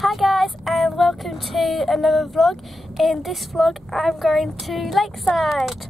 Hi guys and welcome to another vlog. In this vlog I'm going to Lakeside.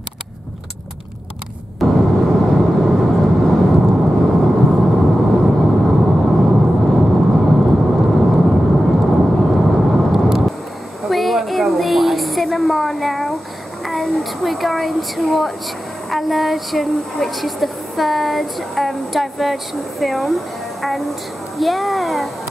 We're in the cinema now and we're going to watch Allegiant which is the third um, Divergent film and yeah.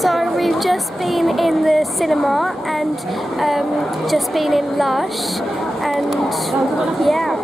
So we've just been in the cinema and um, just been in Lush and yeah.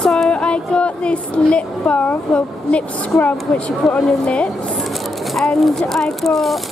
So I got this lip balm, well lip scrub which you put on your lips and I got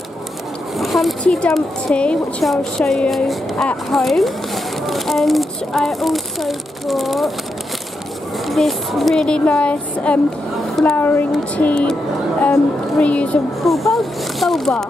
Humpty Dumpty which I'll show you at home and I also got this really nice um, flowering tea um, reusable boba.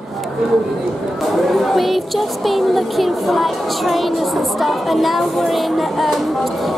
We've just been looking for like trainers and stuff and now we're in um,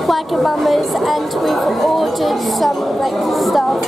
Wagamama's and we've ordered some like stuff.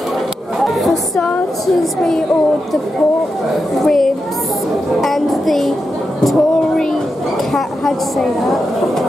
Uh, for starters we ordered the pork ribs and the Tory cat, how'd you say that?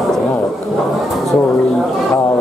Tory car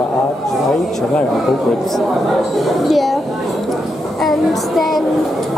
H, I know, pork ribs. Yeah. And then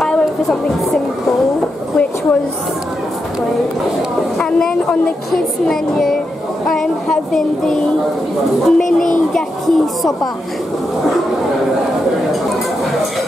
I went for something simple, which was wait. And then on the kids menu, I'm having the mini yakisoba.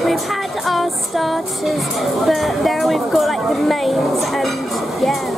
We've had our starters, but now we've got like the mains, and yeah,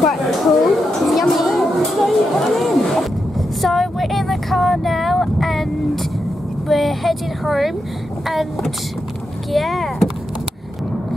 quite cool, yummy. So we're in the car now and we're home and yeah.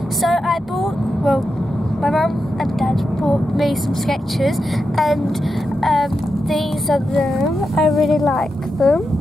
So I bought, well, my mum and dad bought me some Skechers and um, these are them. I really like them.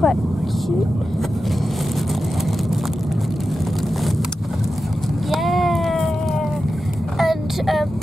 Quite cute. Yeah. And um,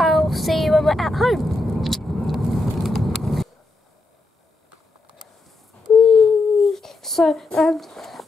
I'll see you when we're at home. So um,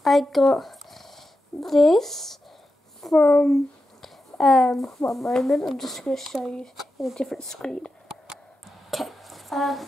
I got this from um, one moment. I'm just going to show you in a different screen. Okay. Um,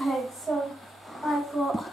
okay. So I got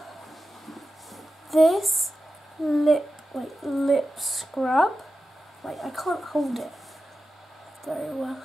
this lip wait lip scrub. Wait, I can't hold it very well.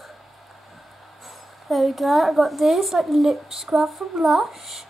There we go. I got this like lip scrub from Lush.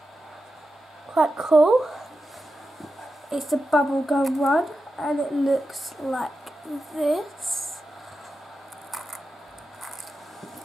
Quite cool. It's a bubblegum one and it looks like this.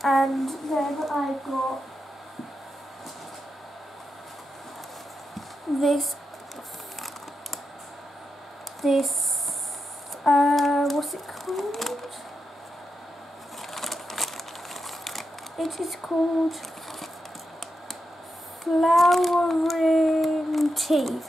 And then I got this this uh what's it called? It is called flowering tea,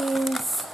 is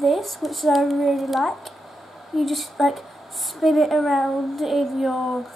this, which I really like. You just like spin it around in your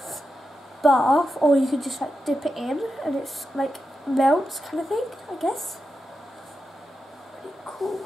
bath, or you could just like dip it in, and it's like melts kind of thing, I guess. Pretty cool.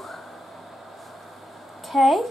Okay.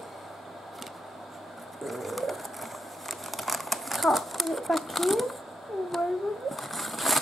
Can't put it back in.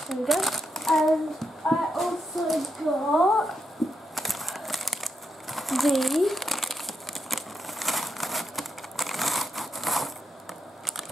There we go. And I also got the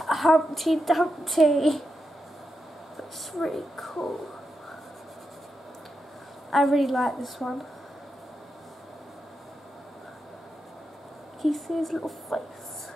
Humpty Dumpty. It's really cool. I really like this one. Can you see his little face?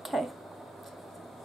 Okay.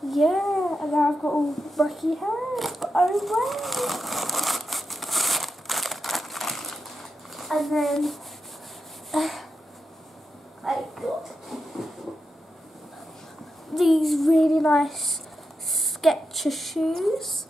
Yeah, and now I've got all rocky hair. Oh wow. And then uh, I got these really nice Skechers shoes,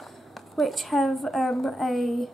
which have um, a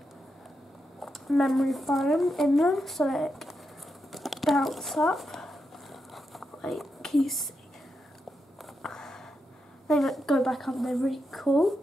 memory foam in them, so they bounce up. Like, can you see? They like, go back up. They're really cool.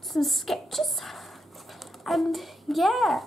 Some Skechers, And yeah,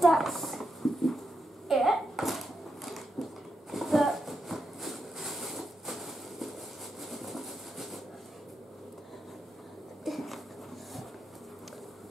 that's it. But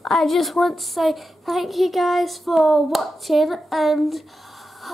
I just want to say thank you guys for watching and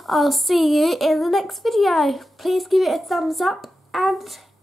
I'll see you in the next video. Please give it a thumbs up and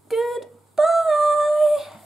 goodbye.